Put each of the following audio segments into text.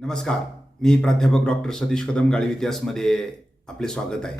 नमस्कार. मी प्राध्यापक डॉक्टर सतीश कदम गाळी इतिहासमध्ये आपले स्वागत आहे.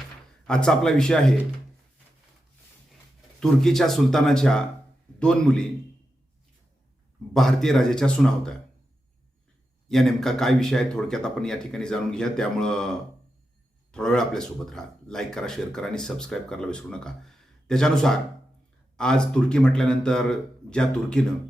आजचा आपला विषय आहे तुर्कीच्या सुलतानाच्या दोन मुली भारतीय राजाच्या सुना होत्या. या नेमका काय विषय आहे थोडक्यात आपण या ठिकाणी जाणून घ्या त्यामुळं थोडा वेळ आपल्यासोबत राहा. लाईक करा शेअर करा आणि सबस्क्राईब करायला विसरू नका. त्याच्यानुसार आज तुर्की म्हटल्यानंतर ज्या तुर्कीनं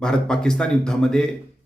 भारत पाकिस्तान युद्धामध्ये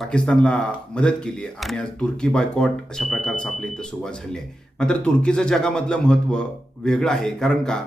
पाकिस्तानला मदत केली आहे आणि आज तुर्की बायकॉट अशा प्रकारचं आपल्या इथं सुरुवात झाली आहे. मात्र तुर्कीचं जगामधलं महत्त्व वेगळं आहे. कारण का?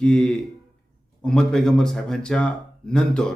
की मोहम्मद पैगंबर साहेबांच्या नंतर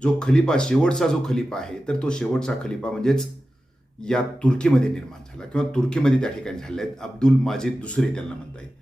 जो खलिफा शेवटचा जो खलिफा आहे तर तो शेवटचा खलिफा म्हणजेच या तुर्कीमध्ये निर्माण झाला किंवा तुर्कीमध्ये त्या ठिकाणी झाले आहेत अब्दुल माजिद दुसरे त्यांना म्हणता येईल.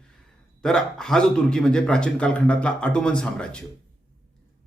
तर हा जो तुर्की म्हणजे प्राचीन कालखंडातला ऑटोमन साम्राज्य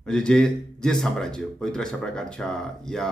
म्हणजे जे जे साम्राज्य पवित्र अशा प्रकारच्या या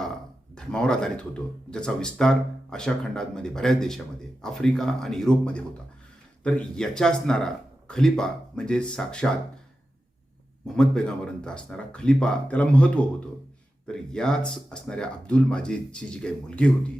धर्मावर आधारित होतं ज्याचा विस्तार अशा खंडांमध्ये बऱ्याच देशामध्ये आफ्रिका आणि युरोपमध्ये होता. तर याच्या असणारा खलिफा म्हणजे साक्षात मोहम्मद पैगांबरांत असणारा खलिफा त्याला महत्त्व होतं. तर याच असणाऱ्या अब्दुल माजिदची जी काही मुलगी होती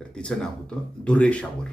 तर तिचं नाव होतं दुर्रेशावर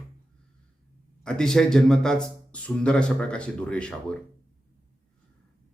अतिशय जन्मताच सुंदर अशा प्रकारचे दुर्रेशावर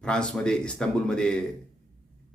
फ्रान्समध्ये इस्तांबूलमध्ये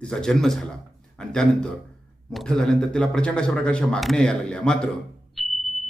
तिचा जन्म झाला आणि त्यानंतर मोठं झाल्यानंतर तिला प्रचंड अशा प्रकारच्या मागण्या यायला लागल्या. मात्र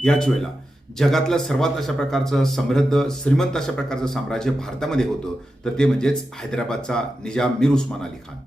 याच वेळेला जगातलं सर्वात अशा प्रकारचं समृद्ध श्रीमंत अशा प्रकारचं साम्राज्य भारतामध्ये होतं तर ते म्हणजेच हैदराबादचा निजाम मीर उस्मान अली खान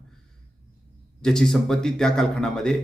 ज्याची संपत्ती त्या कालखंडामध्ये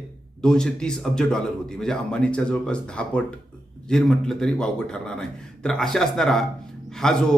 दोनशे तीस अब्ज डॉलर होती. म्हणजे अंबानीच्या जवळपास दहा पट जे म्हटलं तरी वावगं ठरणार नाही. तर अशा असणारा हा जो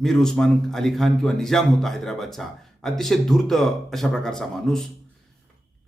मीर उस्मान अली खान किंवा निजाम होता हैदराबादचा अतिशय धूर्त अशा प्रकारचा माणूस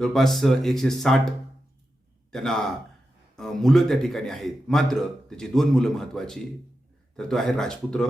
जवळपास एकशे साठ त्यांना मुलं त्या ठिकाणी आहेत. मात्र त्याची दोन मुलं महत्त्वाची तर तो आहे राजपुत्र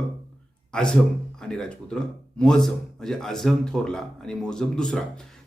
आझम आणि राजपुत्र मोहझम. म्हणजे आझम थोरला आणि मोझम दुसरा.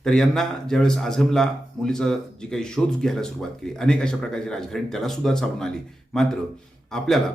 तर यांना ज्यावेळेस आझमला मुलीचा जी काही शोध घ्यायला सुरुवात केली अनेक अशा प्रकारची राजघराणी त्याला सुद्धा चालून आली. मात्र आपल्याला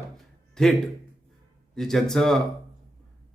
थेट म्हणजे जे ज्यांचं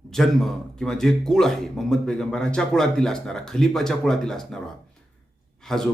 जन्म किंवा जे कुळ आहे मोहम्मद पैगंबराच्या कुळातील असणारा खलिफाच्या कुळातील असणारा हा जो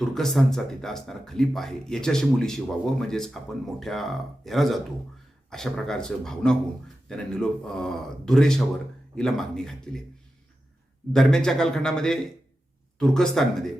तुर्कस्तानचा तिथं असणारा खलीप आहे याच्याशी मुलीशी व्हावं म्हणजेच आपण मोठ्या ह्याला जातो अशा प्रकारचं भावना होऊन त्यानं निलो दुरेशावर हिला मागणी घातलेली आहे. दरम्यानच्या कालखंडामध्ये तुर्कस्तानमध्ये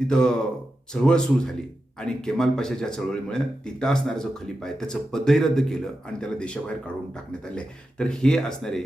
तिथं चळवळ सुरू झाली आणि केमाल पाशाच्या चळवळीमुळे तिथं असणारा जो खलिफा आहे त्याचं पदही रद्द केलं आणि त्याला देशाबाहेर काढून टाकण्यात आले तर हे असणारे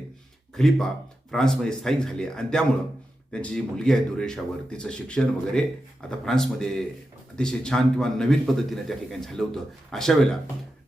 खलिफा फ्रान्समध्ये स्थायिक झाले आणि त्यामुळं त्यांची जी मुलगी आहे दुरेशावर तिचं शिक्षण वगैरे आता फ्रान्समध्ये अतिशय छान किंवा नवीन पद्धतीनं त्या ठिकाणी झालं होतं. अशा वेळेला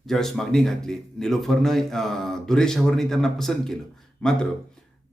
ज्यावेळेस मागणी घातली निलोफरनं दुरेशावरनी त्यांना पसंत केलं. मात्र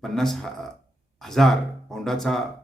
पन्नास हा- हजार पौंडाचा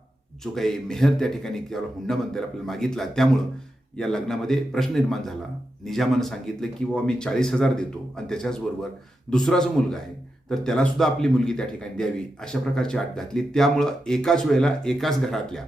जो काही मेहर त्या ठिकाणी त्याला हुंडा मंदिर आपल्याला मागितला त्यामुळं या लग्नामध्ये प्रश्न निर्माण झाला. निजामानं सांगितलं की बाबा मी चाळीस हजार देतो आणि त्याच्याचबरोबर दुसरा जो मुलगा आहे तर त्याला सुद्धा आपली मुलगी त्या ठिकाणी द्यावी अशा प्रकारची आट घातली. त्यामुळं एकाच वेळेला एकाच घरातल्या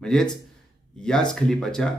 म्हणजेच याच खलिफाच्या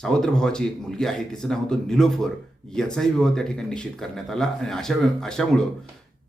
सावत्र भावाची एक मुलगी आहे तिचं नाव होतं निलोफर. याचाही विवाह त्या ठिकाणी निश्चित करण्यात आला आणि अशा अशामुळं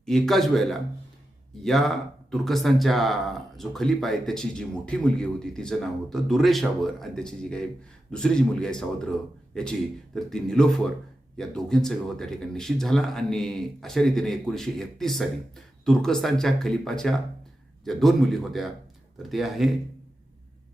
एकाच वेळेला या तुर्कस्तानच्या जो खलीप आहे त्याची जी मोठी मुलगी होती तिचं नाव होतं दुर्रेशावर. आणि त्याची जी काही दुसरी जी मुलगी आहे सावत्र याची तर ती निलोफर. या दोघींचा विवाह त्या ठिकाणी निश्चित झाला आणि अशा रीतीने एकोणीसशे एकतीस साली तुर्कस्तानच्या खलिफाच्या ज्या दोन मुली होत्या तर ते आहे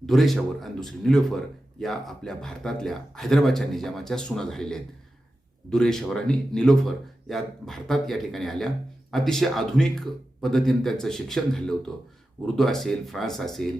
दुरेशावर आणि दुसरी निलोफर या आपल्या भारतातल्या हैदराबादच्या निजामाच्या सुना झालेल्या आहेत. दुरेशावर आणि निलोफर या भारतात या ठिकाणी आल्या. अतिशय आधुनिक पद्धतीने त्यांचं शिक्षण झालं होतं. उर्दू असेल फ्रान्स असेल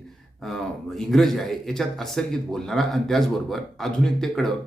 इंग्रजी आहे याच्यात असंगीत बोलणारा आणि त्याचबरोबर आधुनिकतेकडं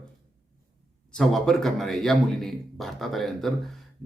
चा वापर करणाऱ्या या मुलीने भारतात आल्यानंतर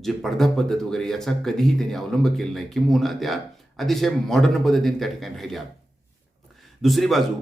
जे पडदा पद्धत वगैरे याचा कधीही त्यांनी अवलंब केला नाही किंबहुना त्या अतिशय मॉडर्न पद्धतीने त्या ठिकाणी राहिल्या. दुसरी बाजू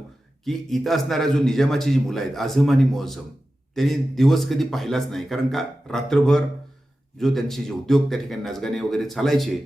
की इथं असणाऱ्या जो निजामाची जी मुलं आहेत आझम आणि मोहझम त्यांनी दिवस कधी पाहिलाच नाही. कारण का? रात्रभर जो त्यांचे जे उद्योग त्या ठिकाणी नाचगाणे वगैरे चालायचे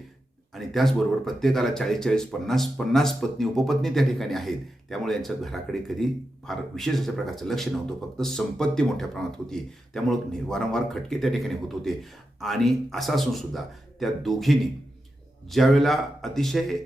आणि त्याचबरोबर प्रत्येकाला चाळीस चाळीस पन्नास पन्नास पत्नी उपपत्नी त्या ठिकाणी आहेत. त्यामुळे यांच्या घराकडे कधी फार विशेष अशा प्रकारचं लक्ष नव्हतं. फक्त संपत्ती मोठ्या प्रमाणात होती. त्यामुळं वारंवार खटके त्या ठिकाणी होत होते. आणि असं असून सुद्धा त्या दोघींनी ज्यावेळेला अतिशय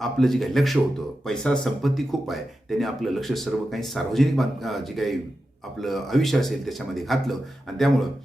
आपलं जे काही लक्ष होतं पैसा संपत्ती खूप आहे त्याने आपलं लक्ष सर्व काही सार्वजनिक बांध जे काही आपलं आयुष्य असेल त्याच्यामध्ये घातलं. आणि त्यामुळं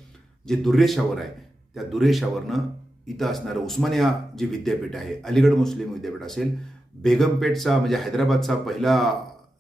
जे दुर्रेशावर आहे त्या दुरेशावरनं इथं असणारं उस्मानिया जे विद्यापीठ आहे अलीगड मुस्लिम विद्यापीठ असेल बेगमपेठचा म्हणजे हैदराबादचा पहिला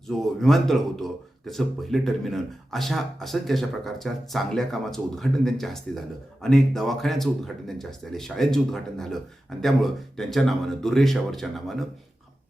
जो विमानतळ होतो त्याचं पहिलं टर्मिनल अशा असंख्य अशा प्रकारच्या चांगल्या कामाचं उद्घाटन त्यांच्या हस्ते झालं. अनेक दवाखान्याचं उद्घाटन त्यांच्या हस्ते झाले शाळेचं उद्घाटन झालं. आणि त्यामुळं त्यांच्या नावानं दुर्रेशावरच्या नावानं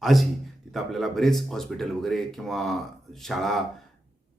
आजही तिथं आपल्याला बरेच हॉस्पिटल वगैरे किंवा शाळा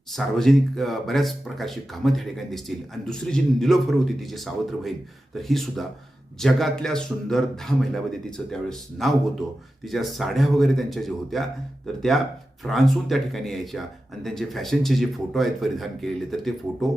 सार्वजनिक बऱ्याच प्रकारची कामं त्या ठिकाणी दिसतील. आणि दुसरी जी निलोफर होती तिची सावत्र बहीण तर ही सुद्धा जगातल्या सुंदर दहा महिलामध्ये तिचं त्यावेळेस नाव होतं. तिच्या साड्या वगैरे त्यांच्या ज्या होत्या तर त्या फ्रान्सहून त्या ठिकाणी यायच्या. आणि त्यांचे फॅशनचे जे फोटो आहेत परिधान केलेले तर ते फोटो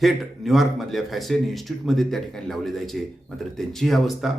थेट न्यूयॉर्कमधल्या फॅशन इन्स्टिट्यूटमध्ये त्या ठिकाणी लावले जायचे. मात्र त्यांची ही अवस्था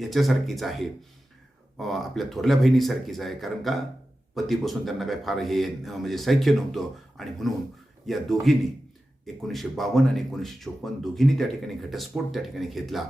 याच्यासारखीच आहे. आपल्या थोरल्या बहिणीसारखीच आहे. कारण का? पतीपासून त्यांना काही फार हे म्हणजे सैख्य नव्हतं. आणि म्हणून या दोघींनी एकोणीसशे बावन्न आणि एकोणीसशे चोपन्न दोघींनी त्या ठिकाणी घटस्फोट त्या ठिकाणी घेतला.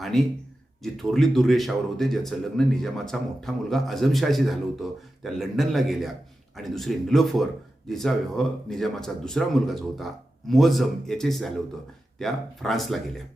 आणि जी थोरली दुर्रेशावर होते ज्याचं लग्न निजामाचा मोठा मुलगा आझमशाहशी झालं होतं त्या लंडनला गेल्या. आणि दुसरी निलोफर जिचा विवाह निजामाचा दुसरा मुलगा जो होता मोअझम याच्याशी झालं होतं त्या फ्रान्सला गेल्या.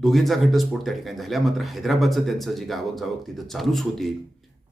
दोघींचा घटस्फोट त्या ठिकाणी झाल्या. मात्र हैदराबादचं त्यांचं जी गावक जावक तिथं चालूच होती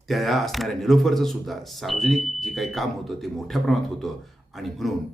त्या असणाऱ्या निलोफरचं सुद्धा सार्वजनिक जे काही काम होतं ते मोठ्या प्रमाणात होतं. आणि म्हणून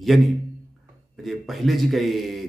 यांनी म्हणजे पहिले जी काही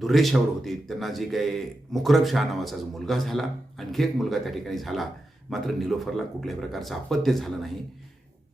दुरेशावर होती त्यांना जी काही मुकरब शाह नावाचा जो मुलगा झाला आणखी एक मुलगा त्या ठिकाणी झाला मात्र निलोफरला कुठल्याही प्रकारचं अपत्य झालं नाही.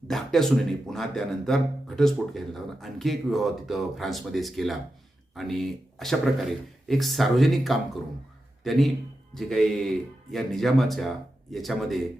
धाकट्या सुनेने पुन्हा त्यानंतर घटस्फोट केला आणखी एक विवाह तिथं फ्रान्समध्येच केला. आणि अशा प्रकारे एक सार्वजनिक काम करून त्यांनी जे काही या निजामाच्या याच्यामध्ये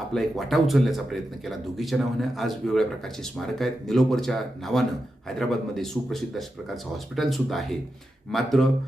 आपला एक वाटा उचलण्याचा प्रयत्न केला. दोघीच्या नावानं आज वेगवेगळ्या प्रकारची स्मारक आहेत. निलोपरच्या नावानं हैदराबादमध्ये सुप्रसिद्ध अशा प्रकारचं हॉस्पिटलसुद्धा आहे. मात्र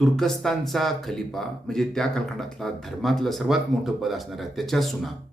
तुर्कस्तानचा खलिफा म्हणजे त्या कालखंडातला धर्मातलं सर्वात मोठं पद असणाऱ्या त्याच्या सुना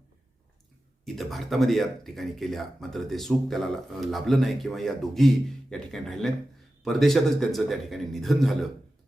इथं भारतामध्ये या ठिकाणी केल्या. मात्र ते सुख त्याला ला- लाभलं नाही किंवा या दोघी या ठिकाणी राहिल्या नाहीत. परदेशातच त्यांचं त्या ठिकाणी निधन झालं.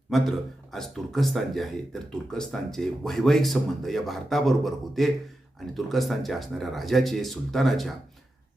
मात्र आज तुर्कस्तान जे आहे तर तुर्कस्तानचे वैवाहिक संबंध या भारताबरोबर होते. आणि तुर्कस्तानच्या असणाऱ्या राजाचे सुलतानाच्या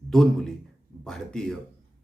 दोन मुली भारतीय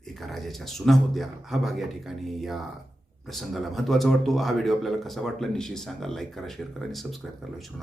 एका राजाच्या सुना होत्या. हा भाग या ठिकाणी या प्रसंगाला महत्त्वाचा वाटतो. हा व्हिडिओ आपल्याला कसा वाटला निश्चित सांगा. लाईक करा शेअर करा आणि सबस्क्राईब करायला विसरू नका.